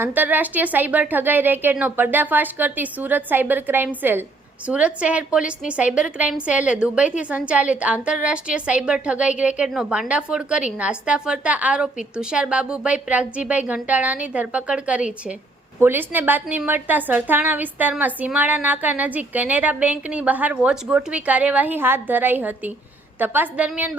આંતરરાષ્ટ્રીય સાયબર ઠગાઈ રેકેટનો પર્દાફાશ કરતી Surat cyber crime cell. Surat શહેર પોલીસની સાયબર ક્રાઇમ સેલે દુબઈથી સંચાલિત આંતરરાષ્ટ્રીય સાયબર ઠગાઈ રેકેટનો ભાંડાફોડ કરી નાસ્તા ફરતા આરોપી તુષાર બાબુભાઈ પ્રાગજીભાઈ ઘંટાળાની ધરપકડ કરી છે. પોલીસને બાતમી મળતા સરથાણા વિસ્તારમાં સીમાડા નાકા નજીક કેનેરા બેંકની બહાર વોચ ગોઠવી કાર્યવાહી હાથ ધરાઈ હતી. તપાસ દરમિયાન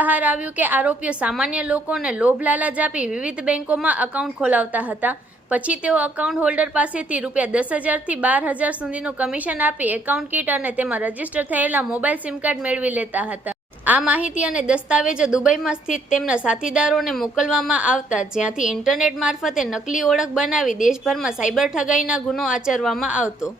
બહાર આવ્યું કે આરોપીઓ સામાન્ય લોકોને લોભ લાલચ આપી વિવિધ બેંકોમાં એકાઉન્ટ ખોલાવતા હતા. પછી તેઓ એકાઉન્ટ હોલ્ડર પાસેથી રૂપિયા દસ હજારથી બાર હજાર સુધીનું કમિશન આપી એકાઉન્ટ કીટ અને તેમાં રજિસ્ટર થયેલા મોબાઈલ સિમ કાર્ડ મેળવી લેતા હતા. આ માહિતી અને દસ્તાવેજો દુબઈમાં સ્થિત તેમના સાથીદારોને મોકલવામાં આવતા, જ્યાંથી ઇન્ટરનેટ મારફતે નકલી ઓળખ બનાવી દેશભરમાં સાયબર ઠગાઈના ગુનો આચરવામાં આવતો.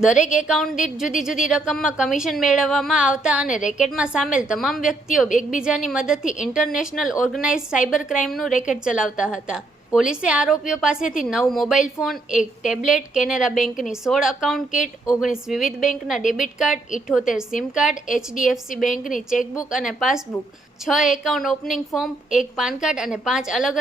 દરેક એકાઉન્ટ દીઠ જુદી જુદી રકમમાં કમિશન મેળવવામાં આવતા અને રેકેટમાં સામેલ તમામ વ્યક્તિઓ એકબીજાની મદદથી ઇન્ટરનેશનલ ઓર્ગેનાઇઝ સાયબર ક્રાઇમનું રેકેટ ચલાવતા હતા. પોલીસે આરોપીઓ પાસેથી નવ મોબાઈલ ફોન, એક ટેબ્લેટ, કેનેરા બેંકની સોળ એકાઉન્ટ કીટ ઓગણીસ વિવિધ બેંકના ડેબિટ કાર્ડ, ઇઠોતેર સિમ કાર્ડ, એચડીએફસી બેંકની ચેકબુક અને પાસબુક, છ એકાઉન્ટ ઓપનિંગ ફોર્મ એક પાન કાર્ડ અને પાંચ અલગ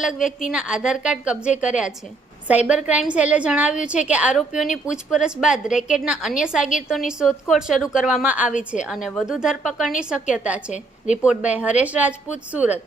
અલગ વ્યક્તિના આધાર કાર્ડ કબજે કર્યા છે. સાયબર ક્રાઇમ સેલે જણાવ્યું છે કે આરોપીઓની પૂછપરછ બાદ રેકેટના અન્ય સાગીરતોની શોધખોળ શરૂ કરવામાં આવી છે અને વધુ ધરપકડની શક્યતા છે. Report by Haresh Rajput, Surat.